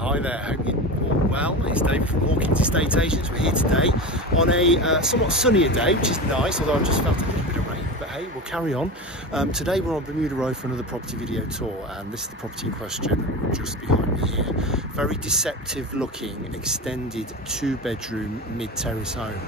Hi there, hope you're all well. It's David from Hawkins Estate Agents. We're here today on a uh, somewhat sunnier day, which is nice, although I've just felt a little bit of rain. But hey, we'll carry on. Um, today we're on Bermuda Road for another property video tour, and this is the property in question just behind me here. Very deceptive looking, extended two bedroom mid terrace home.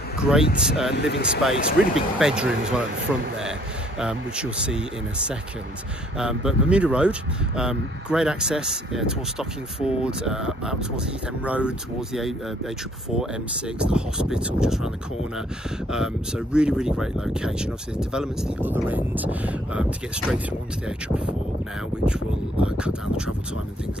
Great uh, living space, really big bedroom as well at the front there um, which you'll see in a second. Um, but Bermuda Road, um, great access yeah, towards Stockingford, uh, out towards Heath End Road, towards the A, uh, A444, M6, the hospital just around the corner. Um, so really, really great location. Obviously, the developments at the other end um, to get straight through onto the A444 now, which will uh, cut down the travel time and things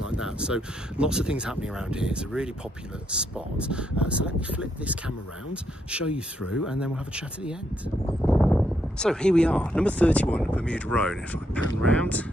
like that. So lots of things happening around here. It's a really popular spot. Uh, so let me flip this camera around, show you through, and then we'll have a chat at the end. So here we are, number 31 Bermuda Road. If I pan round,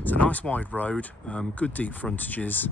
it's a nice wide road, um, good deep frontages.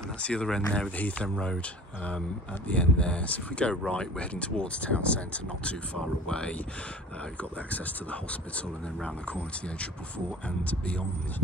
And that's the other end there with Heath End Road um, at the end there. So if we go right, we're heading towards town centre, not too far away. Uh, we've got access to the hospital and then round the corner to the A444 and beyond.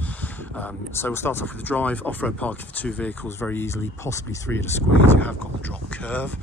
Um, so we'll start off with the drive, off-road parking for two vehicles very easily, possibly three at a squeeze. You have got the drop curve.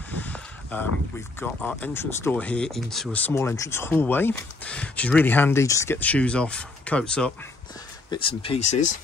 Um, we've got our entrance door here into a small entrance hallway, which is really handy just to get the shoes off, coats up, bits and pieces.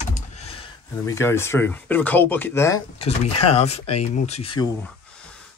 And then we go through. A bit of a coal bucket there because we have a multi-fuel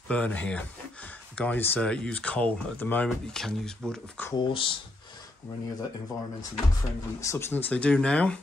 burner here. guys uh, use coal at the moment, you can use wood of course, or any other environmentally friendly substance they do now.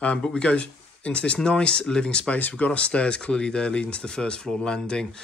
Um, but we go into this nice living space. We've got our stairs clearly there leading to the first floor landing.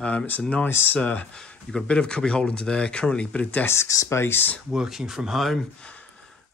Um, it's a nice, uh, you've got a bit of a cubby hole into there, currently a bit of desk space working from home.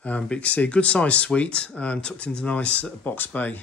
Um, but you can see a good sized suite um, tucked into a nice box bay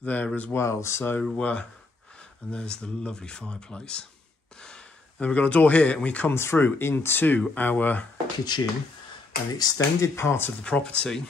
there as well. So, uh, and there's the lovely fireplace. And we've got a door here and we come through into our kitchen and the extended part of the property,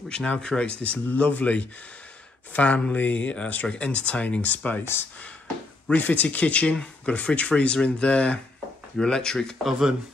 which now creates this lovely family uh, stroke entertaining space. Refitted kitchen, got a fridge freezer in there, your electric oven.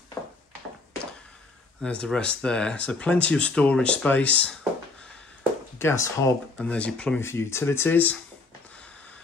There's the rest there. So plenty of storage space, gas hob, and there's your plumbing for utilities.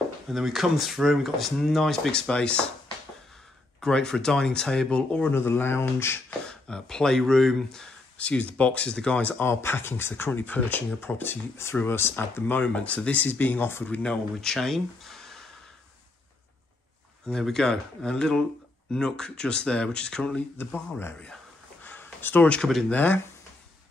And then we come through, we've got this nice big space, great for a dining table or another lounge, uh, playroom. Excuse the boxes, the guys are packing because they're currently purchasing a property through us at the moment. So this is being offered with no onward chain. And there we go, a little nook just there, which is currently the bar area. Storage cupboard in there,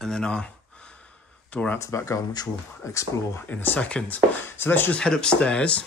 and then our door out to the back garden, which we'll explore in a second. So let's just head upstairs.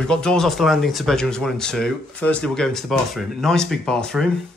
We've got doors off the landing to bedrooms one and two. Firstly, we'll go into the bathroom. Nice big bathroom,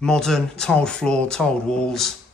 modern, tiled floor, tiled walls,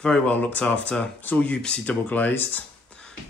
very well looked after. It's all UPC double glazed,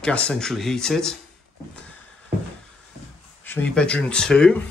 gas centrally heated. Show you bedroom two.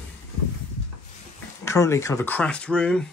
Currently kind of a craft room,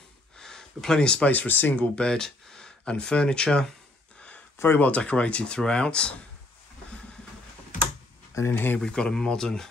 but plenty of space for a single bed and furniture. Very well decorated throughout. And in here we've got a modern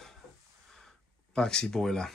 Baxi boiler.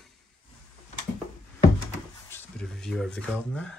Just a bit of a view over the garden there.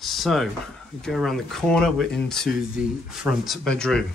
So we go around the corner, we're into the front bedroom.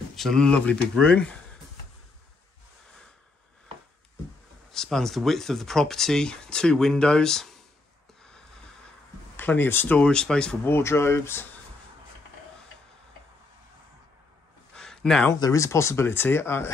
It's a lovely big room. Spans the width of the property, two windows, plenty of storage space for wardrobes. Now, there is a possibility, uh,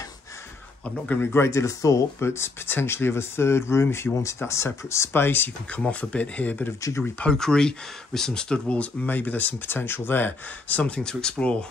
I'm not given a great deal of thought, but potentially of a third room if you wanted that separate space. You can come off a bit here, a bit of jiggery pokery with some stud walls. Maybe there's some potential there, something to explore.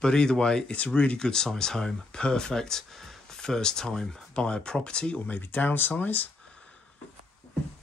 But either way, it's a really good size home, perfect first time buyer property or maybe downsize.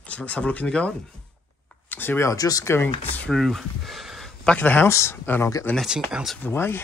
So let's have a look in the garden. So here we are, just going through back of the house and I'll get the netting out of the way.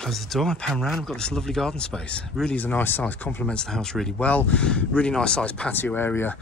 Close the door, I pan around, I've got this lovely garden space. Really is a nice size, complements the house really well. Really nice size patio area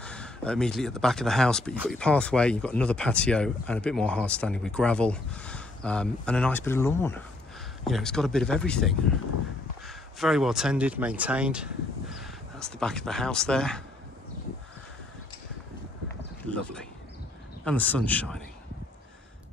uh, immediately at the back of the house, but you've got your pathway, you've got another patio and a bit more hard standing with gravel um, and a nice bit of lawn. You know, it's got a bit of everything. Very well tended, maintained. That's the back of the house there. Lovely. And the sun's shining.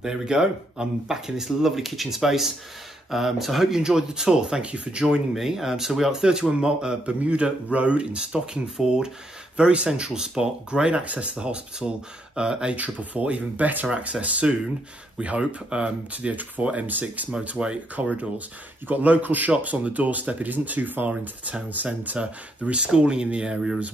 There we go. I'm back in this lovely kitchen space. Um, so I hope you enjoyed the tour. Thank you for joining me. Um, so we are at 31 uh, Bermuda Road in Stockingford. Very central spot, great access to the hospital, uh, A444, even better access soon, we hope, um, to the A444 M6 motorway corridors. You've got local shops on the doorstep, it isn't too far into the town centre. There is schooling in the area as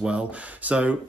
well. So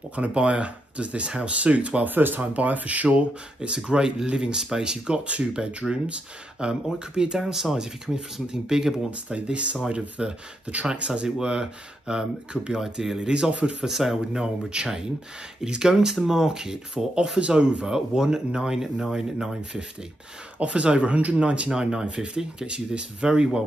what kind of buyer does this house suit? Well, first time buyer for sure. It's a great living space. You've got two bedrooms, um, or it could be a downsize if you're coming for something bigger but want to stay this side of the, the tracks, as it were. Um, it could be ideal. It is offered for sale with no onward chain. It is going to the market for offers over 199,950. Offers over 199,950 gets you this very well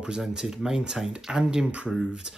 presented, maintained and improved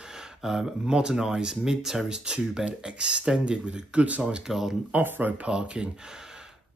um, modernised mid-terrace two-bed extended with a good sized garden, off-road parking.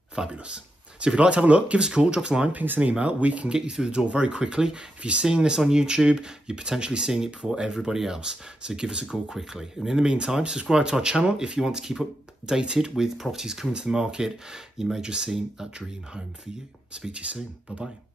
Fabulous. So if you'd like to have a look, give us a call, drop us a line, ping us an email. We can get you through the door very quickly. If you're seeing this on YouTube, you're potentially seeing it before everybody else. So give us a call quickly. And in the meantime, subscribe to our channel if you want to keep updated with properties coming to the market. You may just see that dream home for you. Speak to you soon. Bye-bye.